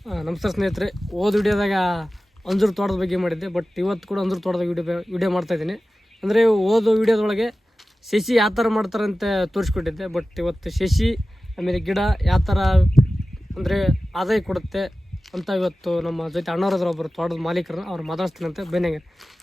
ನಮಸ್ಕಾರ ಸ್ನೇಹಿತರೆ. ಹೋದ ವಿಡಿಯೋದಾಗ ಅಂಜೂರು ತೋಟದ ಬಗ್ಗೆ ಮಾಡಿದ್ದೆ ಬಟ್ ಇವತ್ತು ಕೂಡ ಅಂಜೂರು ತೋಟದ ವಿಡಿಯೋ ವಿಡಿಯೋ ಮಾಡ್ತಾ ಇದ್ದೀನಿ. ಅಂದರೆ ಓದು ವಿಡಿಯೋದೊಳಗೆ ಶಶಿ ಯಾವ ಥರ ಮಾಡ್ತಾರೆ ಅಂತ ತೋರಿಸ್ಕೊಟ್ಟಿದ್ದೆ ಬಟ್ ಇವತ್ತು ಶಶಿ ಆಮೇಲೆ ಗಿಡ ಯಾವ ಥರ ಅಂದರೆ ಆದಾಯ ಕೊಡುತ್ತೆ ಅಂತ ಇವತ್ತು ನಮ್ಮ ಜೊತೆ ಅಣ್ಣವ್ರದ್ರ ಒಬ್ಬರು ತೋಟದ ಮಾಲೀಕರನ್ನ ಅವ್ರು ಮಾತಾಡ್ತೀನಿ ಅಂತ ಬೆನ್ನಾಗ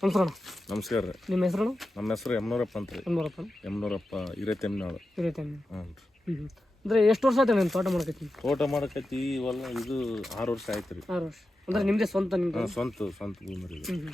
ನಮಸ್ಕಾರ ನಮಸ್ಕಾರ ರೀ. ನಿಮ್ಮ ಹೆಸರು ನಮ್ಮ ಹೆಸರು ಎಮ್ನೂರಪ್ಪ ಅಂತ ರೀ. ಎಮ್ಮೂರಪ್ಪ ಎಮ್ನೂರಪ್ಪ ಹಿರೇತೆಮ್ನಾಳು. ಇರುತ್ತೆ ಹ್ಞೂ ರೀ. ಹ್ಞೂ ಅಂದರೆ ಎಷ್ಟು ವರ್ಷ ಆಯ್ತು ನಿಮ್ಮ ತೋಟ ಮಾಡಕತ್ತಿ? ತೋಟ ಮಾಡಕತ್ತಿ ಇವಲ್ಲ ಇದು ಆರು ವರ್ಷ ಆಯ್ತು ರೀ. ಆರು ವರ್ಷ. ಅಂದ್ರೆ ನಿಮ್ಮದೇ ಸ್ವಂತ ನಿಮ್ಮದು ಹಾಂ ಸ್ವಂತ ಸ್ವಂತ ಭೂಮಿ ರೀ ಇದು.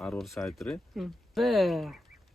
ಆರು ವರ್ಷ ಆಯ್ತು ರೀ. ಹ್ಞೂ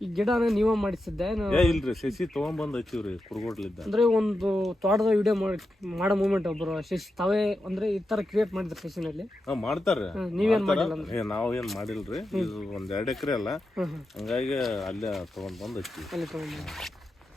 ಈ ಗಿಡನ ನೀವೇ ಮಾಡಿಸಿದ್ದೆ ಇಲ್ಲ ಏ ಇಲ್ರಿ ಸಸಿ ತೊಗೊಂಬಂದು ಹಚ್ಚಿವ್ ರೀ ಕುಡ್ಗೋಡ್ಲಿದ್ದ ಅಂದ್ರೆ ಒಂದು ತೋಟದ ವಿಡಿಯೋ ಮಾಡಿ ಮಾಡೋ ಮೂಮೆಂಟ್ ಒಬ್ರು ಶಶಿ ತಾವೇ ಅಂದ್ರೆ ಈ ತರ ಕ್ರಿಯೇಟ್ ಮಾಡಿದ್ರು ಸಸಿನಲ್ಲಿ ಮಾಡ್ತಾರ ಹ್ಮ್, ನೀವೇನ್? ಮಾಡಿಲ್ಲ ನಾವೇನ್ ನಾವು ಏನು ಮಾಡಿಲ್ರಿ ಇದು ಒಂದ್ ಎರಡು ಎಕರೆ ಅಲ್ಲ. ಹ್ಮ್ ಹ್ಮ್. ಹಂಗಾಗಿ ಅಲ್ಲೇ ತಗೊಂಡ್ ಬಂದ್ ಹಚ್ಚಿವಿ. ಅಲ್ಲಿ ತಗೊಂಡ್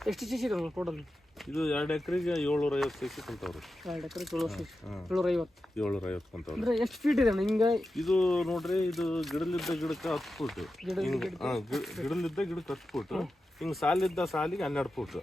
ಎಷ್ಟು ಶಶಿ ಟೋಟಲ್ ಇದು ಎರಡು ಎಕರೆಗೆ ಏಳ್ನೂರ ಐವತ್ತು ಶಶಿ ಕುಂತಾವ್ರಿ ಎರಡು ಎಕರೆ ಏಳು ಹಾಂ ಏಳ್ನೂರ ಐವತ್ತು ಏಳ್ನೂರ ಐವತ್ತು ಕುಂತಾವ್ರಿ ಅಂದ್ರೆ ಎಷ್ಟು ಫೀಟ್ ಇದೆ ಅಣ್ಣ ಹಿಂಗೆ? ಇದು ನೋಡ್ರಿ ಇದು ಗಿಡಲಿದ್ದ ಗಿಡಕ್ಕೆ ಹತ್ತು ಫುಟ್ ಹಿಂಗ ಹಾಂ ಗಿಡಲಿದ್ದ ಗಿಡಕ್ಕೆ ಹತ್ತು ಫುಟ್ ಹಿಂಗೆ ಸಾಲಿದ್ದ ಸಾಲಿಗೆ ಹನ್ನೆರಡು ಫುಟ್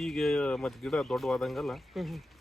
ಈಗ ಮತ್ತೆ ಗಿಡ ದೊಡ್ಡವಾದಂಗಲ್ಲ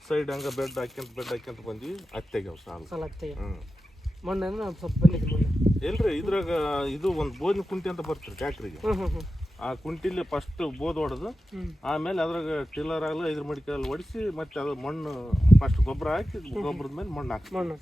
ಸೈಡ್ ಹಂಗ ಬೆಡ್ ಹಾಕ್ಯಂತ ಬೆಡ್ ಹಾಕ್ಯಂತ ಬಂದ್ವಿ ಅತ್ತೆಗೆ ಸಾಲು. ಸಾಲ ಅತ್ತೆಗೆ ಹ್ಮ್. ಮಣ್ಣು ಅಂದ್ರೆ ಸ್ವಲ್ಪ ಬಂದಿದೆ ಮಣ್ಣು ಇಲ್ರಿ ಇದ್ರಾಗ ಇದು ಒಂದು ಬೋದಿನ ಕುಂಟಿ ಅಂತ ಬರ್ತೀರಿ ಟ್ಯಾಕ್ರಿಗೆ ಹ್ಮ್ ಹ್ಮ್ ಹ್ಮ್. ಆ ಕುಂಟಿಲಿ ಫಸ್ಟ್ ಬೋದ್ ಹೊಡೆದು ಆಮೇಲೆ ಅದ್ರಾಗ ಟಿಲ್ಲರ್ ಆಗಲ್ಲ ಇದ್ರ ಮಡಿಕೆಲ್ಲ ಹೊಡಿಸಿ ಮತ್ತೆ ಅದು ಮಣ್ಣು ಫಸ್ಟ್ ಗೊಬ್ಬರ ಹಾಕಿ ಗೊಬ್ಬರದ ಮೇಲೆ ಮಣ್ಣು ಹಾಕಿ ಮಣ್ಣು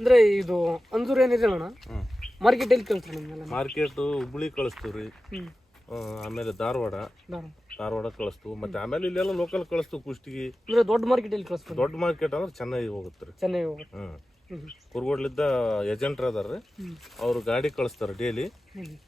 ಅಂದ್ರೆ ಇದು ಅಂಜೂರು ಏನಿದೆ ಅಣ್ಣ? ಮಾರ್ಕೆಟ್ ಎಲ್ಲಿ ಕಳ್ಸ್ರಿ ಮಾರ್ಕೆಟ್ ಹುಬ್ಳಿ ಕಳಿಸ್ತೀವ್ರಿ ಆಮೇಲೆ ಧಾರವಾಡ. ಧಾರವಾಡ. ಕಳಿಸ್ತು. ಮತ್ತೆ ಆಮೇಲೆ ಇಲ್ಲೆಲ್ಲ ಲೋಕಲ್ ಕಳಿಸ್ತು ಕುಷ್ಟಗಿ. ಅಂದ್ರೆ ದೊಡ್ಡ ಮಾರ್ಕೆಟ್ ಎಲ್ಲಿ ಕಳಿಸ್ತೀವಿ ದೊಡ್ಡ ಮಾರ್ಕೆಟ್ ಅಂದ್ರೆ ಚೆನ್ನಾಗಿ ಹೋಗುತ್ತೆ ರೀ. ಚೆನ್ನೈ ಹೋಗುತ್ತೆ. ಕುರ್ಗೋಡ್ಲಿದ್ದ ಏಜೆಂಟ್ರ ಅದಾರ ರೀ ಅವ್ರು ಗಾಡಿ ಕಳಿಸ್ತಾರೆ ಡೈಲಿ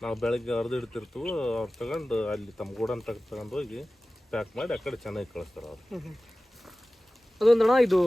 ನಾವು ಬೆಳಗ್ಗೆ ಅರ್ದು ಇಡ್ತಿರ್ತೀವಿ ಅವ್ರು ತಗೊಂಡು ಅಲ್ಲಿ ತಮ್ಮ ಗೂಡನ್ ತಗ ತಗೊಂಡು ಹೋಗಿ ಪ್ಯಾಕ್ ಮಾಡಿ ಆ ಕಡೆ ಚೆನ್ನಾಗಿ ಕಳಿಸ್ತಾರೆ ಅವ್ರು. ಅದೊಂದಣ ಇದು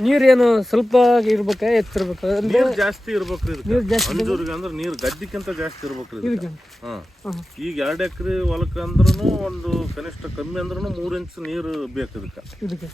ನೀರೇನು ಸ್ವಲ್ಪ ಇರ್ಬೇಕಾ ಎತ್ತಿರ್ಬೇಕು? ನೀರು ಜಾಸ್ತಿ ಇರ್ಬೇಕ್ರಿ ಇದಕ್ಕೆ. ನೀರು ಜಾಸ್ತಿ ಅಂಜೂರಿಗೆ ಅಂದ್ರೆ ನೀರು ಗದ್ದಿಕ್ಕಿಂತ ಜಾಸ್ತಿ ಇರ್ಬೇಕ್ರಿ ಇದಕ್ಕೆ. ಹಾಂ. ಹ್ಮ್. ಈಗ ಎರಡು ಎಕರೆ ಹೊಲಕ್ಕೆ ಅಂದ್ರೂ ಒಂದು ಕನಿಷ್ಠ ಕಮ್ಮಿ ಅಂದ್ರೂ ಮೂರು ಇಂಚ್ ನೀರು ಬೇಕು ಇದಕ್ಕೆ. ಇದಕ್ಕೆ.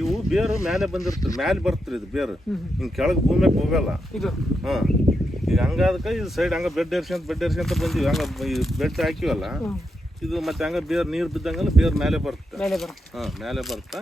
ಇವು ಬೇರು ಮೇಲೆ ಬಂದಿರ್ತದೆ ಮೇಲೆ ಬರ್ತೀರಿ ಇದು ಬೇರು. ಹಿಂಗೆ ಕೆಳಗೆ ಭೂಮಿಯಾಗ ಹೋಗಲ್ಲ ಇದು. ಹಾಂ. ಈಗ ಹಂಗಾದಕ್ಕೆ ಇದು ಸೈಡ್ ಹಂಗ ಬೆಡ್ ಏರ್ಸ್ಕೊಂತ ಬೆಡ್ ಏರ್ಸ್ಕೊಂತ ಬಂದಿವಿ. ಹಂಗ ಈ ಬೆಡ್ ಹಾಕಿವಲ್ಲ ಇದು ಮತ್ತೆ ಹಂಗ ಬೇರು ನೀರು ಬಿದ್ದಂಗಲ್ಲ ಬೇರು ಮೇಲೆ ಬರುತ್ತೆ. ಹಾಂ ಮೇಲೆ ಬರ್ತಾ.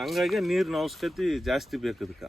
ಹಂಗಾಗಿ ನೀರಿನ ಅವಶ್ಯಕತೆ ಜಾಸ್ತಿ ಬೇಕು ಇದಕ್ಕೆ.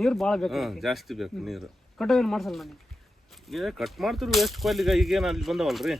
ನೀರು ಭಾಳ ಬೇಕು ಹಾಂ ಜಾಸ್ತಿ ಬೇಕು ನೀರು. ಏನು ಮಾಡ್ಸಲ್ಲ ನಾನು ಈಗ ಕಟ್ ಮಾಡ್ತಿರು ವೇಸ್ಟ್ ಕೊಯ್ಲಿಗೆ ಈಗೇನು ಅಲ್ಲಿ ಬಂದವಲ್ರಿ?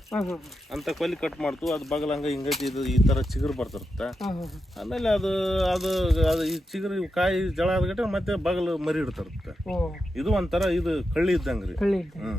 ಅಂತ ಕೊಯ್ಲಿ ಕಟ್ ಮಾಡ್ತು ಅದು ಬಗಲ್ ಹಂಗ ಹಿಂಗೈತಿ ಇದು ಈ ತರ ಚಿಗುರು ಬರ್ತಿರುತ್ತೆ. ಆಮೇಲೆ ಅದು ಅದು ಅದು ಈ ಚಿಗುರು ಇವು ಕಾಯಿ ಜಳ ಆದ್ಗಟ್ಟೆ ಮತ್ತೆ ಬಗಲು ಮರಿ ಇಡ್ತಿರುತ್ತೆ. ಇದು ಒಂಥರ ಇದು ಕಳ್ಳಿ ಇದ್ದಂಗ್ರಿ ಹ್ಮ್.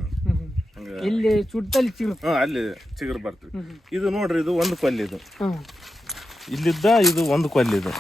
ಇಲ್ಲಿ ಚುಟ್ಟಲ್ಲಿ ಚಿಗುರು. ಹಾಂ ಅಲ್ಲಿ ಚಿಗುರು ಬರ್ತದೆ. ಹ್ಮ್. ಇದು ನೋಡ್ರಿ ಇದು ಒಂದು ಕೊಲ್ಲಿ ಇದು. ಇಲ್ಲಿದ್ದ ಇದು ಒಂದು ಕೊಲ್ಲಿ ಇದು.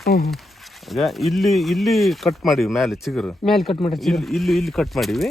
ಈಗ ಇಲ್ಲಿ ಇಲ್ಲಿ ಕಟ್ ಮಾಡಿವಿ ಮೇಲೆ ಚಿಗುರು. ಮೇಲೆ ಕಟ್ ಮಾಡಿ ಇಲ್ಲಿ ಇಲ್ಲಿ ಇಲ್ಲಿ ಕಟ್ ಮಾಡಿವಿ.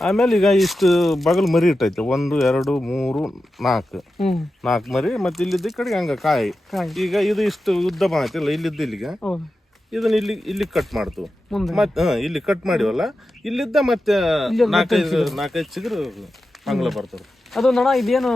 ಆಮೇಲೆ ಈಗ ಇಷ್ಟು ಬಗಲ್ ಮರಿ ಇಟ್ಟೈತೆ. ಒಂದು ಎರಡು ಮೂರು ನಾಲ್ಕು. ನಾಲ್ಕು ಮರಿ ಮತ್ತೆ ಇಲ್ಲಿದ್ದ ಕಡೆಗೆ ಹಂಗೆ ಕಾಯಿ. ಈಗ ಇದು ಇಷ್ಟು ಉದ್ದ ಮಾಡ್ತಿಲ್ಲ ಇಲ್ಲಿದ್ದ ಇಲ್ಲಿಗೆ. ಇದನ್ನ ಇಲ್ಲಿ ಇಲ್ಲಿ ಕಟ್ ಮಾಡ್ತು. ಮತ್ ಮತ್ತೆ ಇಲ್ಲಿ ಕಟ್ ಮಾಡಿವಲ್ಲ. ಇಲ್ಲಿದ್ದ ಮತ್ತೆ ನಾಲ್ಕೈದು ನಾಲ್ಕೈದು ಚಿಗುರು. ಹಂಗ್ಲ ಬರ್ತದೆ. ಅದು ನೋಡ ಇದೇನು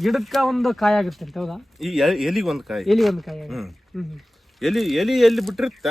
ಗಿಡಕ್ಕ ಒಂದು ಕಾಯಿ ಆಗುತ್ತೆ ಹೌದಾ? ಈ ಎ- ಎಲಿಗೆ ಒಂದು ಕಾಯಿ. ಎಲಿಗೊಂದು ಕಾಯಿ ಹ್ಮ್ ಹ್ಮ್. ಎಲಿ ಎಲಿ ಎಲ್ಲಿ ಬಿಟ್ಟಿರುತ್ತ?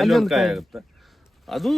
ಅಲ್ಲಿ ಒಂದು ಕಾಯಿ ಆಗುತ್ತೆ. ಅದು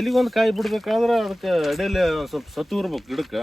ಎಲಿಗೊಂದು ಕಾಯಿ ಬಿಡ್ಬೇಕಾದ್ರೆ ಅದಕ್ಕೆ ಅಡಿಯಲ್ಲಿ ಸ್ವಲ್ಪ ಸತ್ತು ಇರ್ಬೇಕು ಗಿಡಕ್ಕೆ.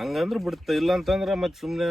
ಹಂಗಂದ್ರೆ ಬಿಡುತ್ತೆ. ಇಲ್ಲ ಅಂತಂದ್ರೆ ಮತ್ತೆ ಸುಮ್ಮನೆ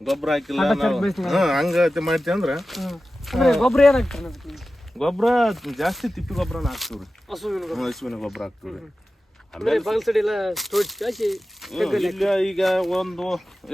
ಗೊಬ್ಬರ ಹಾಕಿಲ್ಲ. ಹಾ ಹಂಗ ಮಾಡ್ತೀವಿ ಅಂದ್ರೆ ಗೊಬ್ಬರ ಗೊಬ್ಬರ ಜಾಸ್ತಿ ತಿಪ್ಪಿ ಗೊಬ್ಬರನ ಹಾಕ್ತೀವ್ರಿ. ಹಸುವಿನ ಗೊಬ್ಬರ. ಹಸುವಿನ ಗೊಬ್ಬರ ಹಾಕ್ತೀವ್ರಿ. ಅಂದ್ರೆ ಈಗ ಈಗ ಒಂದು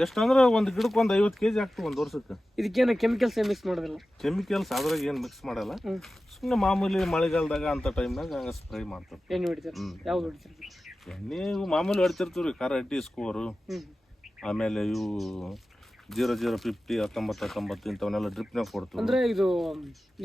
ಎಷ್ಟಂದ್ರೆ ಒಂದು ಗಿಡಕ್ಕೆ ಒಂದು ಐವತ್ತು ಕೆಜಿ ಆಗ್ತದೆ ಒಂದು ವರ್ಷಕ್ಕೆ. ಇದಕ್ಕೇನು ಕೆಮಿಕಲ್ಸ್ ಮಿಕ್ಸ್ ಮಾಡೋದಿಲ್ಲ? ಕೆಮಿಕಲ್ಸ್ ಅದ್ರಾಗ ಏನು ಮಿಕ್ಸ್ ಮಾಡಲ್ಲ. ಸುಮ್ಮನೆ ಮಾಮೂಲಿ ಮಳೆಗಾಲದಾಗ ಅಂತ ಟೈಮ್ನಾಗ ಹಂಗೆ ಸ್ಪ್ರೇ ಮಾಡ್ತಾರೆ ಎಣ್ಣೆ ಹೊಡಿತಾರೆ. ಯಾವ್ದು ಹೊಡಿತಾರೆ? ಎಣ್ಣೆ ಇವು ಮಾಮೂಲಿ ಹೊಡ್ತಿರ್ತೀವಿ ರೀ ಕರಟ್ಟಿ ಸ್ಕೋರು ಆಮೇಲೆ ಇವು ಜೀರೋ ಜೀರೋ ಫಿಫ್ಟಿ ಹತ್ತೊಂಬತ್ತು ಹತ್ತೊಂಬತ್ತು ಇಂಥವನ್ನೆಲ್ಲ ಡ್ರಿಪ್ನಾಗ ಕೊಡ್ತೀವಿ. ಅಂದ್ರೆ ಇದು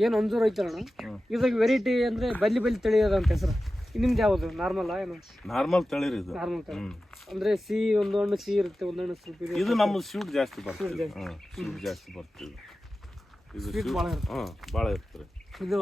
ಏನು ಅಂಜೂರ ಐತಲ್ಲ. ಇದಾಗ ವೆರೈಟಿ ಅಂದ್ರೆ ಬಲ್ಲಿ ಬಲ್ಲಿ ತಳಿ ಅದ ಅಂತ ಹೆಸರು. ನಿಮ್ದು ಯಾವುದು? ನಾರ್ಮಲ್ ಏನು? ನಾರ್ಮಲ್ ತಳಿರಿ ಇದು. ನಾರ್ಮಲ್ ತಳಿ. ಹ್ಮ್. ಅಂದ್ರೆ ಸಿಹಿ ಒಂದು ಹಣ್ಣು ಸಿಹಿ ಇರುತ್ತೆ ಒಂದು ಹಣ್ಣು ಸ್ವಲ್ಪ ಇದೆ. ಇದು ನಮ್ಮ ಸ್ವೀಟ್ ಜಾಸ್ತಿ ಬರ್ತದೆ. ಸ್ವೀಟ್ ಜಾಸ್ತಿ. ಬರ್ತದೆ ಇದು. ಸ್ವೀಟ್ ಬಾಳ ಭಾಳ ಇರುತ್ತೆ. ಹಾಂ ಭಾಳ ಇರ್ತದೆ. ಇದು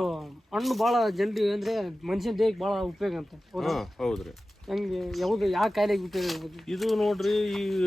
ಹಣ್ಣು ಭಾಳ ಜನರಿಗೆ ಅಂದ್ರೆ ಮನುಷ್ಯನ ದೇಹಕ್ಕೆ ಭಾಳ ಉಪಯೋಗ ಅಂತ. ಹೌದಾ? ಹಾಂ ಹೌದ್ರಿ. ಹಂಗೆ ಯಾವುದು ಯಾವ ಕಾಯಿಲೆಗೆ ಉಪಯೋಗ ಇದು ನೋಡ್ರಿ ಈಗ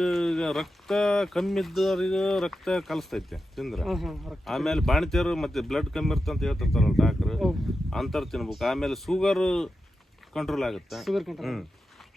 ರಕ್ತ ಕಮ್ಮಿ ಇದ್ದವ್ರಿಗೆ ರಕ್ತ ಕಲಿಸ್ತೈತೆ ತಿಂದ್ರೆ. ಆಮೇಲೆ ಬಾಣತಿಯರು ಮತ್ತೆ ಬ್ಲಡ್ ಕಮ್ಮಿ ಇರ್ತಂತ ಹೇಳ್ತಿರ್ತಾರಲ್ಲ ಡಾಕ್ಟ್ರು ಅಂತರ ತಿನ್ಬೇಕು. ಆಮೇಲೆ ಶುಗರ್ ಕಂಟ್ರೋಲ್ ಆಗುತ್ತೆ. ಶುಗರ್ ಕಂಟ್ರೋಲ್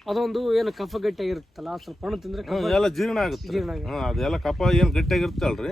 ಅದೊಂದು ಏನು ಕಫ ಗಟ್ಟಿಯಾಗಿರುತ್ತಲ್ಲ ಸ್ವಲ್ಪ ಹಣ್ಣು ತಿಂದ್ರೆ ಕಫ ಹ್ಮ್, ಎಲ್ಲ ಜೀರ್ಣ ಆಗುತ್ತೆ. ಜೀರ್ಣ ಆಗುತ್ತೆ. ಹ್ಮ್ ಅದೆಲ್ಲ ಕಫ ಏನು ಗಟ್ಟಿಯಾಗಿರುತ್ತಲ್ರಿ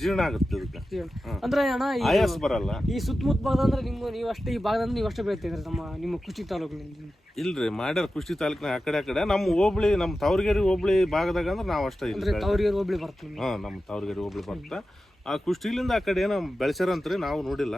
ಜೀರ್ಣ ಆಗುತ್ತೆ ಇದಕ್ಕೆ. ಅಂದ್ರೆ ಅಣ್ಣ ಈ ಆಯಾಸ ಬರಲ್ಲ. ಈ ಸುತ್ತಮುತ್ತ ಭಾಗದ ಅಂದ್ರೆ ನಿಮ್ಮ ನೀವು ಅಷ್ಟೇ ಈ ಭಾಗದಂದ್ರೆ ನೀವು ಅಷ್ಟೇ ಬೆಳಿತಿದ್ರಿ ನಮ್ಮ ನಿಮ್ಮ ಕುಚಿ ತಾಲೂಕಿನಲ್ಲಿ ಇಲ್ರಿ ಮಾಡ್ಯಾರ ಕುಷ್ಟಿ ತಾಲೂಕಿನ ಆ ಕಡೆ ಆ ಕಡೆ. ನಮ್ಮ ಹೋಬಳಿ ನಮ್ಮ ತಾವರ್ಗೇರಿ ಹೋಬಳಿ ಭಾಗದಾಗ ಅಂದ್ರೆ ನಾವು ಅಷ್ಟೇ ಇಲ್ಲ ಅಂದ್ರೆ ತವರಿಗೆ ಹೋಬಳಿ ಬರ್ತೀವಿ ಹಾ ನಮ್ಮ ತಾವರ್ಗೇರಿ ಹೋಬಳಿ ಬರ್ತಾ ಆ ಕುಷ್ಟಿಲಿಂದ ಆ ಕಡೆ ಏನೋ ಬೆಳೆಸ್ಯಾರಂತ್ರಿ ನಾವು ನೋಡಿಲ್ಲ.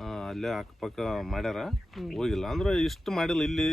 ಆ, ಅಲ್ಲೇ ಅಕ್ಕಪಕ್ಕ ಮಾಡ್ಯಾರ. ಹೋಗಿಲ್ಲ. ಅಂದ್ರೆ ಇಷ್ಟು ಮಾಡಿಲ್ಲ. ಇಲ್ಲಿ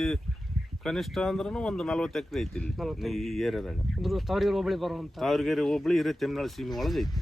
ಕನಿಷ್ಠ ಅಂದ್ರೂ ಒಂದು ನಲ್ವತ್ತು ಎಕರೆ ಐತಿ ಇಲ್ಲಿ. ಈ ಏರಿಯಾದಾಗ. ಅಂದ್ರೆ ತವರಿಗೆ ಹೋಬಳಿ ಬರುವಂತ. ತಾವರ್ಗೇರಿ ಹೋಬಳಿ ಹಿರೇ ತೆಮ್ನಾಳ ಸೀಮೆ ಒಳಗೆ ಐತಿ.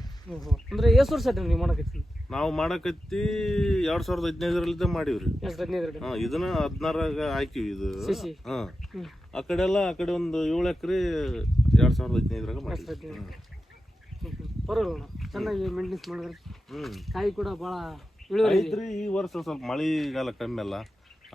ಅಂದ್ರೆ ಎಷ್ಟು ವರ್ಷ ಆಯ್ತು ನೀವು ಮಾಡಕತ್ತಿ? ನಾವು ಮಾಡಕತ್ತಿ ಎರಡ್ ಸಾವಿರದ ಹದಿನೈದರಲ್ಲಿದ್ದ ಮಾಡಿವ್ರಿ. ಎಷ್ಟು ಹದಿನೈದು ಎರಡು ಹಾ ಇದನ್ನ ಹದಿನಾರಾಗ ಹಾಕಿವಿ ಇದು. ಸಿಸಿ ಹಾ. ಹ್ಮ್. ಆ ಕಡೆ ಎಲ್ಲ ಆ ಕಡೆ ಒಂದು ಏಳು ಎಕರೆ ಎರಡ್ ಸಾವಿರದ ಹದಿನೈದರಾಗ ಮಾಡಿ ಹ್ಮ್. ಪರವಾಗಿಲ್ಲ ಅಣ್ಣ. ಚೆನ್ನಾಗಿ ಮೇಂಟೆನೆನ್ಸ್ ಮಾಡಿದ್ರೆ ಕಾಯಿ ಕೂಡ ಭಾಳ ಇಳುವರಿ ಐತ್ರಿ ಈ ವರ್ಷ ಸ್ವಲ್ಪ ಮಳೆಗಾಲ ಕಮ್ಮಿ ಅಲ್ಲ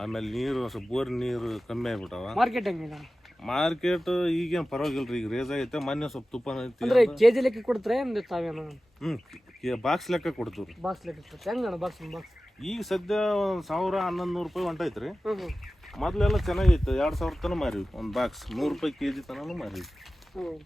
ಆಮೇಲೆ ನೀರು ಸ್ವಲ್ಪ ಬೋರ್ ನೀರು ಕಮ್ಮಿ ಆಗ್ಬಿಟ್ಟಾವ. ಮಾರ್ಕೆಟ್ ಹೆಂಗಿದೆ ಅಣ್ಣ? ಮಾರ್ಕೆಟ್ ಈಗೇನ್ ಪರವಾಗಿಲ್ರಿ ಈಗ ರೇಸ್ ಆಗೈತೆ ಮೊನ್ನೆ ಸ್ವಲ್ಪ ತುಪ್ಪ ಐತಿ ಅಂದ್ರೆ ಕೆಜಿ ಲೆಕ್ಕ ಕೊಡ್ತಾರೆ ಅಂದ್ರೆ ತಾವೇನು? ಹ್ಮ್ ಬಾಕ್ಸ್ ಲೆಕ್ಕ ಕೊಡ್ತೀವಿ ಬಾಕ್ಸ್ ಲೆಕ್ಕ ಕೊಡ್ತಾರೆ? ಬಾಕ್ಸ್ ಬಾಕ್ಸ್ ಈಗ ಸದ್ಯ ಒಂದ್ ಸಾವಿರ ಹನ್ನೊಂದು ನೂರು ರೂಪಾಯಿ ಹೊಂಟೈತ್ರಿ ಮೊದ್ಲೆಲ್ಲ ಚೆನ್ನಾಗಿತ್ತು ಎರಡ್ ಸಾವಿರ ತನ ಮಾರಿ ಒಂದು ಬಾಕ್ಸ್ ನೂರು ರೂಪಾಯಿ ಕೆಜಿ ತನೂ ಮಾರಿ.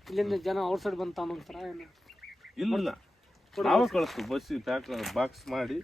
ಇಲ್ಲಿಂದ ಜನ ಔಟ್ಸೈಡ್ ಬಂತ ಅನ್ನೋಂತಾರ ಏನು? ಇಲ್ಲ. ನಾವೇ ಕಳಿಸ್ತೀವಿ. ಬಸ್ ಪ್ಯಾಕ್ ಬಾಕ್ಸ್ ಮಾಡಿ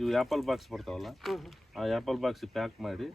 ಇವು ಆ್ಯಪಲ್ ಬಾಕ್ಸ್ ಬರ್ತಾವಲ್ಲ. ಆ ಆ್ಯಪಲ್ ಬಾಕ್ಸ್ ಪ್ಯಾಕ್ ಮಾಡಿ.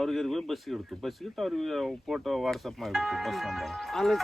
ಅವ್ರಿಗೆ ಹೋಗಿ ಬಸ್ಸಿಗೆ ಇಡ್ತು ಬಸ್ಸಿಗೆ ಅವ್ರಿಗೆ ಫೋಟೋ ವಾಟ್ಸಪ್ ಮಾಡಿಬಿಡ್ತು ಬಸ್ ನಂಬರ್. ಆನ್ಲೈನ್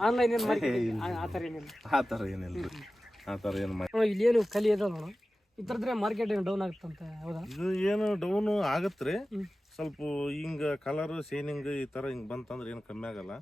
ಆನ್ಲೈನ್ ಏನು ಮಾರ್ಕೆಟ್ ಆ ಥರ ಏನಿಲ್ಲ. ಆ ಥರ ಏನಿಲ್ಲ ರೀ. ಆ ಥರ ಏನು ಮಾಡಿ. ಇಲ್ಲಿ ಏನು ಕಲಿ ನೋಡೋಣ ನೋಡ. ಈ ಥರದ್ರೆ ಮಾರ್ಕೆಟ್ ಏನು ಡೌನ್ ಆಗುತ್ತಂತೆ? ಹೌದಾ? ಇದು ಏನು ಡೌನು ಆಗುತ್ತೆ ಹ್ಮ್. ಸ್ವಲ್ಪ ಹಿಂಗ ಕಲರ್ ಶೇನಿಂಗ್ ಈ ತರ ಹಿಂಗೆ ಬಂತಂದ್ರೆ ಏನು ಕಮ್ಮಿ ಆಗಲ್ಲ.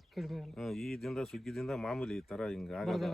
ಹ್ಮ್, ಈ ದಿಂದ ಸುಗ್ಗಿದಿಂದ ಮಾಮೂಲಿ ಈ ತರ ಹಿಂಗ ಆಗಲ್ಲ.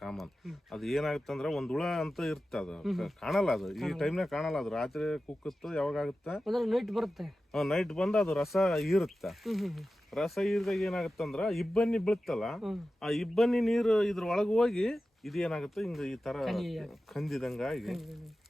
ಕಾಮನ್. ಅದು ಏನಾಗುತ್ತಂದ್ರ ಒಂದ್ ಹುಳ ಅಂತ ಇರುತ್ತೆ ಅದು. ಕ- ಕಾಣಲ್ಲ ಅದು. ಈ ಟೈಮ್ನಾಗ ಕಾಣಲ್ಲ ಅದು. ರಾತ್ರಿ ಕುಕ್ಕತ್ತು ಯಾವಾಗ ಆಗುತ್ತೆ? ಅಂದ್ರೆ ನೈಟ್ ಬರುತ್ತೆ. ನೈಟ್ ಬಂದು ಅದು ರಸ ಇರುತ್ತೆ? ಹ್ಮ್ ಹ್ಮ್ ಹ್ಮ್. ರಸ ಹೀರಿದಾಗ ಏನಾಗುತ್ತಂದ್ರ ಇಬ್ಬನಿ ಬೀಳ್ತಲ್ಲ ಹ್ಮ್. ಆ ಇಬ್ಬನಿ ನೀರು ಇದ್ರ ಒಳಗೆ ಹೋಗಿ ಇದು ಏನಾಗುತ್ತೆ ಹಿಂಗ ಈ ತರ ಕಲಿ ಕಂದಿದಂಗಾಗಿ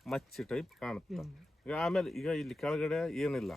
ಮಚ್ಚಿ ಟೈಪ್ ಕಾಣುತ್ತ. ಈಗ ಆಮೇಲೆ ಈಗ ಇಲ್ಲಿ ಕೆಳಗಡೆ ಏನಿಲ್ಲ.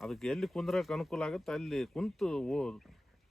ಅದಕ್ಕೆ ಎಲ್ಲಿ ಕುಂದ್ರಕ್ ಅನುಕೂಲ ಆಗುತ್ತೆ ಅಲ್ಲಿ ಕುಂತು ಓ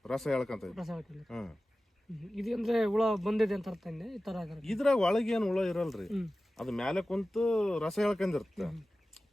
ರಸ ಹೇಳ್ಕಂತ ರಸ ಹಾಕಿಲ್ಲ. ಹ್ಮ್. ಹ್ಮ್. ಇದು ಅಂದ್ರೆ ಹುಳ ಬಂದಿದೆ ಅಂತ ಅರ್ಥ ಇದೆ ಈ ಇದ್ರಾಗ ಒಳಗೆ ಏನು ಹುಳ ಇರಲ್ರಿ. ಹ್ಮ್. ಅದು ಮೇಲೆ ಕುಂತು ರಸ ಹೇಳ್ಕಂದಿರುತ್ತೆ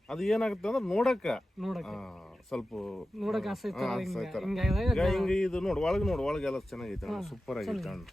ಅದು ಏನಾಗುತ್ತೆ ಅಂದ್ರೆ ನೋಡಕ್ಕ. ನೋಡಕ್ಕೆ. ಆ, ಸ್ವಲ್ಪ ನೋಡಕ್ಕೆ ಆಸೆ ಹಾ, ಹಿಂಗ. ಹಿಂಗಾಗಿದೆ ಈಗ ಇದು ನೋಡಿ ಒಳಗೆ ನೋಡಿ ಒಳಗೆಲ್ಲ ಚೆನ್ನಾಗೈತೆ ಸೂಪರ್ ಆಗೈತೆ ಹಣ್ಣು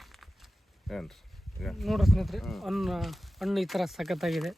ಏನ್ರಿ? ಈಗ ನೋಡ್ರಿ ಸ್ನೇಹಿತರೆ ಹಣ್ಣು ಹಣ್ಣು ಈ ತರ ಸಖತ್ತಾಗಿದೆ.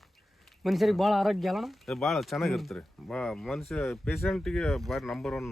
ಮನುಷ್ಯರಿಗೆ ಭಾಳ ಆರೋಗ್ಯ ಅಲ್ಲ ಇದು ಭಾಳ ಚೆನ್ನಾಗಿರ್ತೀರಿ ಬಾ ಮನುಷ್ಯ ಪೇಷಂಟ್ಗೆ ಭಾಳ ನಂಬರ್ ಒನ್.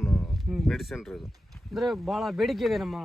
ಮೆಡಿಸಿನ್ ರೀ ಇದು ಅಂದ್ರೆ ಭಾಳ ಬೇಡಿಕೆ ಇದೆ ನಮ್ಮ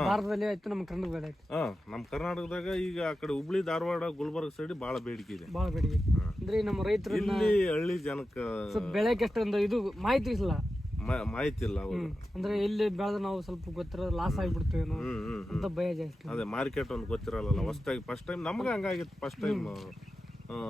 ಭಾರತದಲ್ಲಿ ಆಯ್ತು ನಮ್ಮ ಕರ್ನಾಟಕದಲ್ಲಿ ಆಯ್ತು. ಹಾ ನಮ್ಮ ಕರ್ನಾಟಕದಾಗ ಈಗ ಆ ಕಡೆ ಹುಬ್ಳಿ ಧಾರವಾಡ ಗುಲ್ಬರ್ಗ ಸೈಡ್ ಭಾಳ ಬೇಡಿಕೆ ಇದೆ. ಭಾಳ ಬೇಡಿಕೆ. ಅಂದ್ರೆ ನಮ್ಮ ರೈತರು ಇಲ್ಲಿ ಹಳ್ಳಿ ಜನಕ್ಕೆ ಸ್ವಲ್ಪ ಬೆಳೆಗೆ ಅಷ್ಟೊಂದು ಇದು ಮಾಹಿತಿ ಇಲ್ಲ. ಮ- ಮಾಹಿತಿ ಇಲ್ಲ ಅಂದ್ರೆ ಇಲ್ಲಿ ಬೆಳೆದ್ರೆ ನಾವು ಸ್ವಲ್ಪ ಗೊತ್ತಿರೋ ಲಾಸ್ ಆಗ್ಬಿಡ್ತೇವೇನೋ ನಾವು ಹ್ಮ್ ಹ್ಮ್ ಅಂತ ಭಯ ಜಾಸ್ತಿ. ಅದೇ ಮಾರ್ಕೆಟ್ ಒಂದು ಗೊತ್ತಿರಲ್ಲ ಹೊಸ್ದಾಗಿ ಫಸ್ಟ್ ಟೈಮ್ ನಮ್ಗೆ ಹಂಗಾಗಿತ್ತು ಫಸ್ಟ್ ಟೈಮ್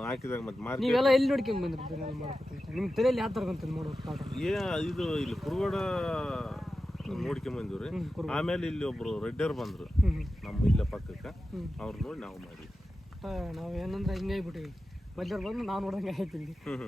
ಹಾಕಿದಾಗ ಮತ್ತೆ ಮಾರ್ಕೆಟ್ ನೀವೆಲ್ಲ ಎಲ್ಲಿ ನೋಡ್ಕೊಂಡ್ ಬಂದಿರ್ತೀರಿ ಅಲ್ಲಿ ಮಾಡ್ಬೇಕಂತ ನಿಮ್ಮ ತಲೆಯಲ್ಲಿ ಯಾವ ಥರ ಬಂತ ನೋಡೋದು ಏ ಇದು ಇಲ್ಲಿ ಕುರುಗೋಡ ನೋಡ್ಕೊಂಡ್ ಬಂದಿವ್ರಿ. ಆಮೇಲೆ ಇಲ್ಲಿ ಒಬ್ರು ರೆಡ್ಡರ್ ಬಂದ್ರು. ನಮ್ಮ ಇಲ್ಲೇ ಪಕ್ಕಕ್ಕೆ. ಅವ್ರು ನೋಡಿ ನಾವು ಆ, ನಾವು ಏನಂದ್ರೆ ಹಿಂಗೆ ಆಗ್ಬಿಟ್ಟಿವಿ. ಬಜ್ಜರ್ ಬಂದು ನಾವು ನೋಡಂಗೆ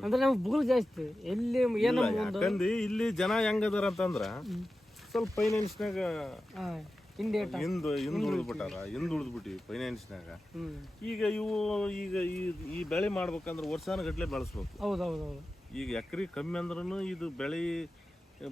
ಅಂದ್ರೆ ನಮ್ಗೆ ಬುಗುಲ್ ಜಾಸ್ತಿ. ಎಲ್ಲಿ ಏನೋ ಯಾಕಂದ್ರೆ ಇಲ್ಲಿ ಜನ ಹೆಂಗದಾರ ಅಂತಂದ್ರ ಸ್ವಲ್ಪ ಫೈನಾನ್ಸ್ನಾಗ ಹಿಂದ್ ಹಿಂದ್ ಉಳಿದ್ಬಿಟ್ಟಾರ? ಹಿಂದ್ ಉಳಿದ್ಬಿಟ್ಟಿವಿ ಫೈನಾನ್ಸ್ನಾಗ ಈಗ ಇವು ಈಗ ಈ ಬೆಳೆ ಮಾಡ್ಬೇಕಂದ್ರೆ ವರ್ಷಾನ ಗಟ್ಲೆ ಬೆಳೆಸ್ಬೇಕು. ಹೌದು ಈಗ ಎಕರೆ ಕಮ್ಮಿ ಅಂದ್ರೂ ಇದು ಬೆಳೆ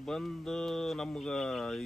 ಬಂದು ನಮ್ಗೆ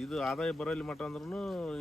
ಇದು ಆದಾಯ ಬರಲಿ ಮಟ್ಟ ಅಂದ್ರೂ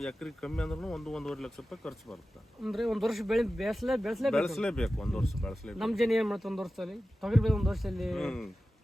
ಎಕರೆ ಕಮ್ಮಿ ಅಂದ್ರೂ ಒಂದು ಒಂದೂವರೆ ಲಕ್ಷ ರೂಪಾಯಿ ಖರ್ಚು ಬರುತ್ತೆ. ಅಂದ್ರೆ ಒಂದು ವರ್ಷ ಬೆಳೆ ಬೆಳೆಸಲೇ ಬೆಳೆಸಲೇ ಬೆಳೆಸಲೇಬೇಕು ಒಂದು ವರ್ಷ ಬೆಳೆಸಲೇಬೇಕು. ನಮ್ಮ ಜನ ಏನು ಮಾಡ್ತಾರೆ ಒಂದು ವರ್ಷದಲ್ಲಿ? ತೊಗರಿ ಬೆಳೆ ಒಂದು ವರ್ಷದಲ್ಲಿ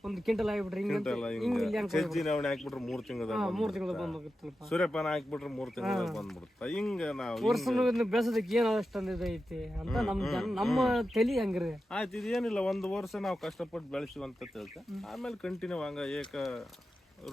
ಒಂದು ಕಿಂಟಲ್ ಆಗಿಬಿಟ್ರೆ ಹಿಂಗೆ. ಸಜ್ಜಿ ನವಣೆ ಹಾಕ್ಬಿಟ್ರೆ ಮೂರ್ ತಿಂಗಳ ಮೂರು ತಿಂಗಳು ಬಂದೋಗುತ್ತಲ್ಪ ಸೂರ್ಯಪಾನ ಹಾಕ್ಬಿಟ್ರೆ ಮೂರ್ ತಿಂಗಳ ಬಂದ್ಬಿಡುತ್ತೆ? ಹಿಂಗ ನಾವು ವರ್ಷ ಬೆಳೆಸೋದಕ್ಕೆ ಏನು ಅಷ್ಟೊಂದು ಇದೈತಿ ಅಂತ ನಮ್ ನಮ್ಮ ತಲಿ ಹಂಗ್ರಿ. ಆಯ್ತು ಇದೇನಿಲ್ಲ ಒಂದು ವರ್ಷ ನಾವು ಕಷ್ಟಪಟ್ಟು ಬೆಳೆಸಿವಿ ಅಂತ ತಿಳ್ಕ ಆಮೇಲೆ ಕಂಟಿನ್ಯೂ ಹಂಗ ಏಕ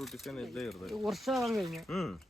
ರೂಟಿಸನ್ ಇದ್ದೇ ಇರ್ತದೆ. ವರ್ಷ ಹಂಗ ಹಿಂಗೆ.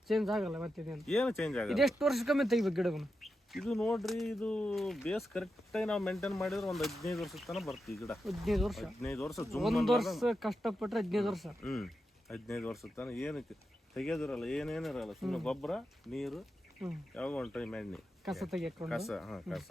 ಚೇಂಜ್ ಆಗಲ್ಲ ಮತ್ತೆ ಏನು ಚೇಂಜ್ ಆಗಲ್ಲ. ಎಷ್ಟು ವರ್ಷಕ್ಕೊಮ್ಮೆ ತೆಗಿಬೇಕು ಗಿಡವನ್ನು ಇದು ನೋಡ್ರಿ ಇದು ಬೇಸ್ ಕರೆಕ್ಟಾಗಿ ನಾವು ಮೇಂಟೈನ್ ಮಾಡಿದ್ರೆ ಒಂದು ಹದಿನೈದು ವರ್ಷದ ತನಕ ಬರ್ತೀವಿ ಗಿಡ. ಹದಿನೈದು ವರ್ಷ. ಹದಿನೈದು ವರ್ಷ ಒಂದು ಒಂದ್ ವರ್ಷ ಕಷ್ಟಪಟ್ಟರೆ ಹದಿನೈದು ವರ್ಷ. ಹ್ಮ್ ಹದಿನೈದು ವರ್ಷದ ತನಕ ಏನಕ್ಕೆ ತೆಗಿಯೋದಿರಲ್ಲ ಏನೇನಿರಲ್ಲ ಸುಮ್ಮನೆ ಗೊಬ್ಬರ ನೀರು ಯಾವಾಗ ಒಂದು ಟೈಮ್ ಎಣ್ಣೆ. ಕಸ ತೆಗಿಕೊಂಡು ಕಸ ಹಾ ಕಸ.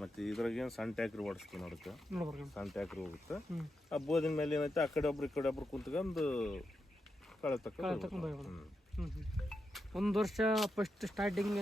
ಮತ್ತೆ ಇದ್ರಾಗ ಏನ್ ಸಣ್ಣ ಟ್ಯಾಕ್ರಿ ಓಡಿಸ್ತೀವಿ ನೋಡಕ್ಕೆ ಸಣ್ಣ ಟ್ಯಾಕ್ರಿ ಹೋಗುತ್ತೆ. ಆ ಬೋದಿನ ಮೇಲೆ ಏನೈತೆ ಆ ಕಡೆ ಒಬ್ರು ಈ ಕಡೆ ಒಬ್ರು ಕುಂತ್ಕೊಂಡು ಕಳೆ ತಕ್ಕ ಹ್ಮ್. ಒಂದ್ ವರ್ಷ ಫಸ್ಟ್ ಸ್ಟಾರ್ಟಿಂಗ್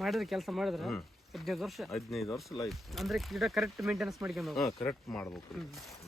ಮಾಡಿದ್ರೆ ಕೆಲಸ ಮಾಡಿದ್ರೆ ಹದಿನೈದು ವರ್ಷ. ಹದಿನೈದು ವರ್ಷ ಲೈಫ್ ಅಂದ್ರೆ ಗಿಡ ಕರೆಕ್ಟ್ ಮೇಂಟೆನೆನ್ಸ್ ಮಾಡ್ಕೊಂಡು. ಹಾಂ ಕರೆಕ್ಟ್ ಮಾಡ್ಬೇಕು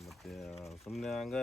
ಮತ್ತೆ ಸುಮ್ಮನೆ ಹಂಗ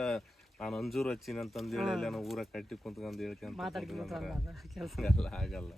ನಾನು ಅಂಜೂರು ಹಚ್ಚಿನ ಅಂತಂದು ಹೇಳಿ ಎಲ್ಲ ಊರಾಗ ಕಟ್ಟಿ ಕುಂತ್ಕೊಂಡು ಹೇಳ್ಕೊಂತ ಹಂಗಲ್ಲ ಆಗಲ್ಲ.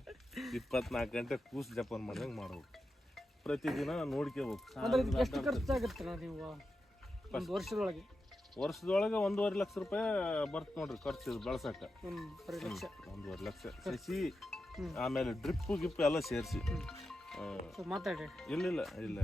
ಇಪ್ಪತ್ನಾಲ್ಕು ಗಂಟೆ ಕೂಸ್ ಜಪಾನ್ ಮಾಡ್ದಂಗೆ ಮಾಡ್ಬೇಕು. ಪ್ರತಿದಿನ ನೋಡ್ಕೋಬೇಕು. ಎಷ್ಟು ಖರ್ಚಾಗುತ್ತೆ ನೀವು? ಒಂದು ವರ್ಷದೊಳಗೆ. ವರ್ಷದೊಳಗೆ ಒಂದೂವರೆ ಲಕ್ಷ ರೂಪಾಯಿ ಬರ್ತ್ ನೋಡ್ರಿ ಖರ್ಚು ಇದು ಬೆಳ್ಸಕ್ಕೆ. ಒಂದೂವರೆ ಲಕ್ಷ. ಸಸಿ ಆಮೇಲೆ ಡ್ರಿಪ್ ಗಿಪ್ ಎಲ್ಲ ಸೇರಿಸಿ. ಮಾತಾಡಿ ಇಲ್ಲ ಇಲ್ಲ ಇಲ್ಲ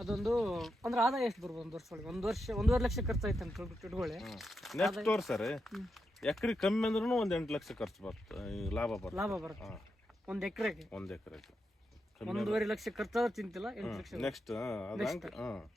ಅದೊಂದು ಅಂದ್ರೆ ಆದಾಯ ಎಷ್ಟು ಬರ್ಬೋದು ಒಂದು ವರ್ಷ ಒಳಗೆ? ಒಂದು ವರ್ಷ ಒಂದೂವರೆ ಲಕ್ಷ ಖರ್ಚು ಅಂತ ಇಟ್ಕೊ- ಇಟ್ಕೊಳ್ಳಿ. ನೆಕ್ಸ್ಟ್ ವರ್ಷ ರೀ ಎಕರೆ ಕಮ್ಮಿ ಅಂದ್ರೂ ಒಂದು ಎಂಟು ಲಕ್ಷ ಖರ್ಚು ಬರ್ತದೆ ಲಾಭ ಬರ್ತದೆ. ಲಾಭ ಬರುತ್ತೆ ಹಾಂ. ಒಂದು ಎಕರೆಗೆ? ಒಂದು ಎಕರೆಗೆ. ಒಂದೂವರೆ ಲಕ್ಷ ಖರ್ಚಾದ್ರೆ ಚಿಂತಿಲ್ಲ ಎಂಟು ಲಕ್ಷ. ನೆಕ್ಸ್ಟ್ ಅದು ಹಂಗೆ ಹಾಂ.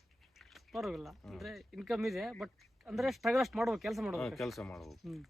ಪರವಾಗಿಲ್ಲ. ಅಂದ್ರೆ ಇನ್ಕಮ್ ಇದೆ ಬಟ್ ಅಂದ್ರೆ ಸ್ಟ್ರಗಲ್ ಅಷ್ಟು ಮಾಡ್ಬೇಕು ಕೆಲಸ ಮಾಡ್ಬೇಕು ಕೆಲಸ ಮಾಡ್ಬೇಕು. ಹ್ಮ್.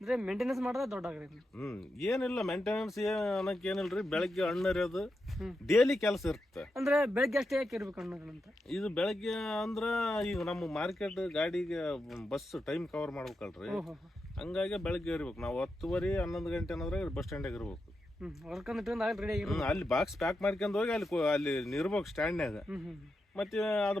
ಅಂದ್ರೆ ಮೇಂಟೆನೆನ್ಸ್ ಮಾಡೋದೇ ದೊಡ್ಡ ಆಗ್ರಿ ಹ್ಮ್ ಏನಿಲ್ಲ ಮೇಂಟೆನೆನ್ಸ್ ಅನ್ನಕ್ಕೆ ಏನಿಲ್ರಿ ಬೆಳಗ್ಗೆ ಹಣ್ಣರಿಯೋದು ಹ್ಮ್. ಡೈಲಿ ಕೆಲಸ ಇರುತ್ತೆ. ಅಂದ್ರೆ ಬೆಳಗ್ಗೆ ಅಷ್ಟೇ ಯಾಕೆ ಇರ್ಬೇಕು ಅನ್ನೋದಂತ ಇದು ಬೆಳಗ್ಗೆ ಅಂದ್ರ ಈಗ ನಮ್ಮ ಮಾರ್ಕೆಟ್ ಗಾಡಿಗೆ ಬಸ್ ಟೈಮ್ ಕವರ್ ಮಾಡ್ಬೇಕಲ್ರಿ. ಓಹೋ ಹಂಗಾಗಿ ಬೆಳಗ್ಗೆ ಇರ್ಬೇಕು. ನಾವು ಹತ್ತುವರೆ ಹನ್ನೊಂದು ಗಂಟೆ ಅನ್ನೋದ್ರಾಗ ಬಸ್ ಸ್ಟ್ಯಾಂಡಾಗ ಇರ್ಬೇಕು. ಹ್ಮ್ ವರ್ಕ್ ಇಟ್ಕೊಂಡು ಆಗ ರೆಡಿ ಆಗಿರ್ಬೇಕು ಹ್ಮ್, ಅಲ್ಲಿ ಬಾಕ್ಸ್ ಪ್ಯಾಕ್ ಮಾಡ್ಕೊಂಡು ಹೋಗಿ ಅಲ್ಲಿ ಕೊ- ಅಲ್ಲಿ ಇರ್ಬೇಕು ಸ್ಟ್ಯಾಂಡ್ನಾಗ ಹ್ಮ್ ಹ್ಮ್. ಮತ್ತೆ ಅದು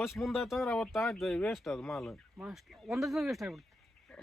ಬಸ್ ಮುಂದಾತಂದ್ರೆ ಅವತ್ತು ವೇಸ್ಟ್ ಅದು ಮಾಲ್. ಒಂದ್ ಒಂದು ದಿನ ವೇಸ್ಟ್ ಆಗ್ಬಿಡುತ್ತೆ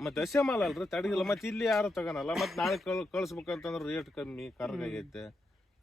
ಮತ್ತೆ ಹಸಿ ಮಾಲ್ ಅಲ್ರಿ ತಡಗಿಲ್ಲ. ಮತ್ತೆ ಇಲ್ಲಿ ಯಾರು ತಗೋನಲ್ಲ ಮತ್ತೆ ನಾಳೆ ಕಳ್ ಕಳಿಸ್ಬೇಕಂತಂದ್ರೆ ರೇಟ್ ಕಮ್ಮಿ ಕರ್ಗಾಗೈತೆ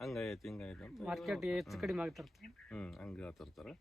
ಹಂಗಾಗೈತೆ ಹಿಂಗಾಗೈತೆ ಅಂತ. ಮಾರ್ಕೆಟ್ ಹೆಚ್ಚು ಕಡಿಮೆ ಆಗ್ತಿರ್ತಾರೆ ಹ್ಮ್ ಹಂಗೆ ಹೇಳ್ತಿರ್ತಾರೆ.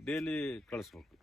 ಡೈಲಿ ಕಳಿಸ್ಬೇಕು.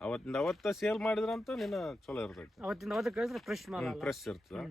ಅವತ್ತಿಂದ ಅವತ್ತ ಸೇಲ್ ಮಾಡಿದ್ರಂತ ನಿನ್ನ ಚಲೋ ಇರ್ತೈತಿ. ಅವತ್ತಿಂದ ಅವತ್ತು ಕಳಿಸಿದ್ರೆ ಫ್ರೆಶ್ ಮಾಲ್ ಫ್ರೆಶ್ ಇರ್ತದೆ.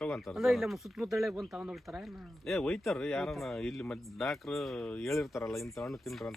ತಗೊಂತಾರ ಇಲ್ಲಿ ನಮ್ಮ ಸುತ್ತಮುತ್ತಲೇ ಬಂದು ತಗೊಂಡ್ ಹೋಗ್ತಾರೆ ಏ ಒಯ್ತಾರ್ರಿ. ಯಾರನ್ನ ಇಲ್ಲಿ ಮತ್ತೆ ಡಾಕ್ಟ್ರು ಹೇಳಿರ್ತಾರಲ್ಲ ಇಂಥ ಹಣ್ಣು ತಿನ್ರ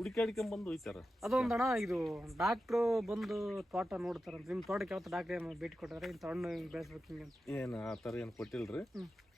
ಅಂತಂದು ಹುಡುಕಾಡ್ಕೊಂಡ್ ಬಂದು ಒಯ್ತಾರ ಅದೊಂದು ಅಣ್ಣ ಇದು ಡಾಕ್ಟ್ರು ಬಂದು ತೋಟ ನೋಡ್ತಾರಂತ ನಿಮ್ಮ ತೋಟಕ್ಕೆ ಯಾವತ್ತು ಡಾಕ್ಟ್ರ್ ಏನು ಭೇಟಿ ಕೊಟ್ಟಾರೆ? ಇಂಥ ಹಣ್ಣು ಹಿಂಗೆ ಬೆಳೆಸ್ಬೇಕು ಹಿಂಗೆ ಅಂತ. ಏನು ಆ ಥರ ಏನು ಕೊಟ್ಟಿಲ್ರಿ?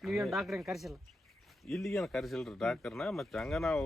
ನೀವೇನು ಡಾಕ್ಟ್ರ್ ಏನು ಕರೆಸಿಲ್ಲ? ಇಲ್ಲಿಗೇನು ಕರೆಸಿಲ್ರಿ ಡಾಕ್ಟರ್ನ ಮತ್ತೆ ಹಂಗ ನಾವು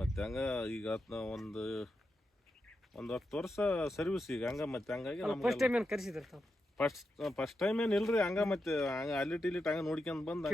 ಮತ್ತೆ ಹಂಗ ಈಗ ಒಂದು ಒಂದು ಹತ್ತು ವರ್ಷ ಸರ್ವಿಸ್ ಈಗ. ಹಂಗ ಮತ್ತೆ ಹಂಗಾಗಿ ಫಸ್ಟ್ ಟೈಮ್ ಏನು ಕರೆಸಿದ್ರೆ ತಾವು? ಫಸ್ಟ್ ಫಸ್ಟ್ ಟೈಮ್ ಏನು ಇಲ್ರಿ. ಹಂಗ ಮತ್ತೆ ಹಂಗ ಅಲ್ಲಿಟ್ ಇಲ್ಲಿಟ್ ಹಂಗ ನೋಡ್ಕೊಂಡ್ ಬಂದು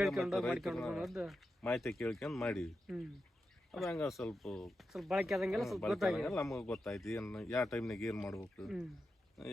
ಮಾಹಿತಿ ಕೇಳ್ಕೊಂಡ್ ಮಾಡಿದ್ವಿ. ಅದು ಹಂಗ ಸ್ವಲ್ಪ ಸ್ವಲ್ಪ ಬಳಕೆ ಆದಂಗೆಲ್ಲ ಸ್ವಲ್ಪ ಗೊತ್ತಾಗಿಲ್ಲ ನಮಗೆ ಗೊತ್ತಾಯ್ತು. ಏನು ಯಾವ ಟೈಮ್ನಾಗ ಏನು ಮಾಡ್ಬೇಕು?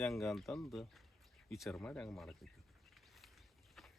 ಹೆಂಗ ಅಂತಂದು ವಿಚಾರ ಮಾಡಿ ಹಂಗೆ ಮಾಡಕೈತಿ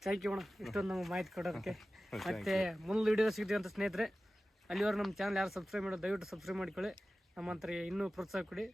ಥ್ಯಾಂಕ್ ಯು ಅಣ್ಣ. ಇಷ್ಟೊಂದು ನಮಗೆ ಮಾಹಿತಿ ಕೊಡೋದಕ್ಕೆ. ಮತ್ತೆ ಮುಂದೆ ವಿಡಿಯೋ ಸಿಗ್ತೀವಿ ಅಂತ ಸ್ನೇಹಿತರೆ ಅಲ್ಲಿವರೆಗೂ ನಮ್ಮ ಚಾನಲ್ ಯಾರು ಸಬ್ಸ್ಕ್ರೈಬ್ ಮಾಡೋದು ದಯವಿಟ್ಟು ಸಬ್ಸ್ಕ್ರೈಬ್ ಮಾಡ್ಕೊಳ್ಳಿ. ನಮ್ಮಂತರ ಇನ್ನೂ ಪ್ರೋತ್ಸಾಹ ಕೊಡಿ.